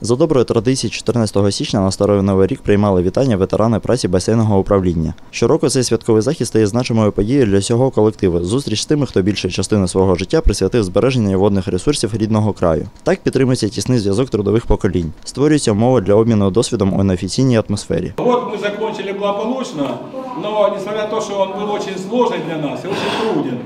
За доброю традицією 14 січня на Старий Новий рік приймали вітання ветерани праці басейного управління. Щороку цей святковий захід стає значимою подією для всього колективу. Зустріч з тими, хто більше частину свого життя присвятив збереженню водних ресурсів рідного краю. Так підтримується тісний зв'язок трудових поколінь. Створюються умови для обміну досвідом у неофіційній атмосфері. Вот мы закончили благополучно, но несмотря на то, что он был очень сложный для нас и очень труден,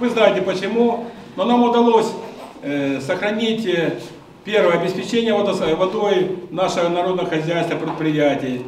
вы знаете почему, но нам удалось э, сохранить э, первое обеспечение водой нашего народного хозяйства, предприятий.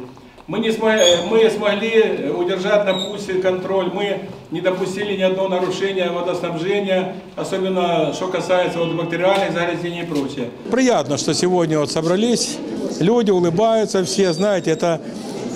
Мы, не смогли, мы смогли удержать на пульсе контроль, мы не допустили ни одного нарушения водоснабжения, особенно что касается вот бактериальных загрязнений и прочее. Приятно, что сегодня вот собрались, люди улыбаются все, знаете, это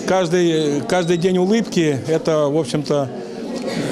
каждый, каждый день улыбки, это, в общем-то,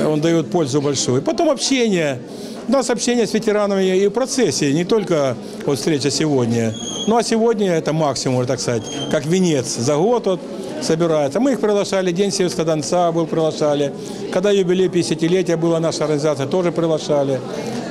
он дает пользу большую. Потом общение. У нас общение с ветеранами и в процессе, не только вот встреча сегодня. Ну а сегодня это максимум, так сказать, как венец за год вот собирается. Мы их приглашали, День сельского донца был приглашали. Когда юбилей 50-летия была наша организация, тоже приглашали.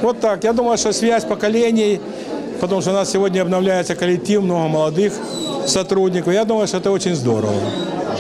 Вот так. Я думаю, что связь поколений, потому что у нас сегодня обновляется коллектив, много молодых сотрудников. Я думаю, что это очень здорово.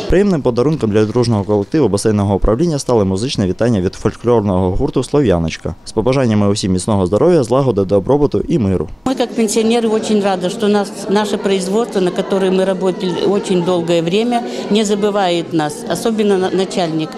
Приємним подарунком для дружного колективу басейного управління стали музичне вітання від фольклорного гурту Слов'яночка з побажаннями усім міцного здоров'я, злагоди, добробуту і миру. Мы как пенсионеры очень рады, что нас, наше производство, на которое мы работали очень долгое время, не забывает нас, особенно на- начальник.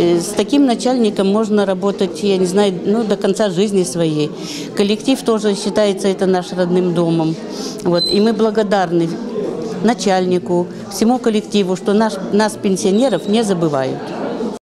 Э, С таким начальником можно работать, я не знаю, ну, до конца жизни своей. Коллектив тоже считается это наш родным домом. Вот. И мы благодарны начальнику, всему коллективу, что наш, нас, пенсионеров, не забывают.